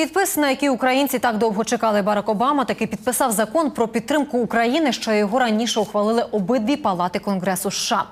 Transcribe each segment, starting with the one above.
Підпис, на який українці так довго чекали Барак Обама, таки підписав закон про підтримку України, що його раніше ухвалили обидві палати Конгресу США.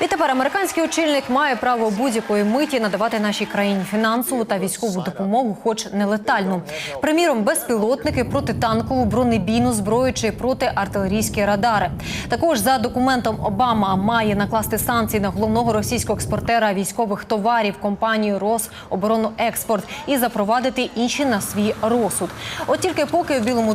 Відтепер американський очільник має право будь-якої миті надавати нашій країні фінансову та військову допомогу, хоч не летальну. Приміром, безпілотники, протитанкову, бронебійну зброю чи протиартилерійські радари. Також за документом Обама має накласти санкції на головного російського експортера військових товарів компанію Рособоронекспорт і запровадити інші на свій розсуд. От тільки поки в Білому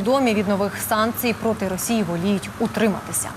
домі від нових санкцій проти Росії воліють утриматися.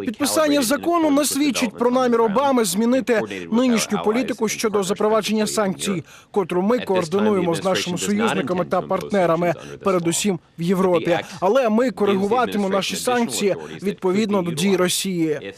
Підписання закону не свідчить про намір Обами змінити нинішню політику щодо запровадження санкцій, котру ми координуємо з нашими союзниками та партнерами, передусім в Європі. Але ми коригуватимемо наші санкції відповідно до дій Росії.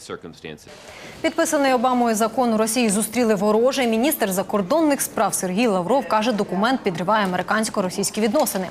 Підписаний Обамою закон у Росії зустріли вороже. Міністр закордонних справ Сергій Лавров каже, документ підриває американсько-російські відносини.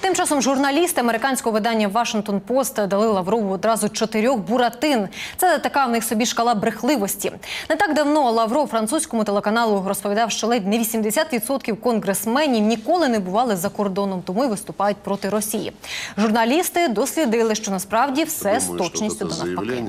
Тим часом журналісти американського видання Washington Post дали Лаврову одразу чотирьох буратин. Це така в них собі шкала брехливості. Не так давно Лавров французькому телеканалу розповідав, що ледь не 80% конгресменів ніколи не бували за кордоном, тому й виступають проти Росії. Журналісти дослідили, що насправді все з Думаю, точністю до навпаки.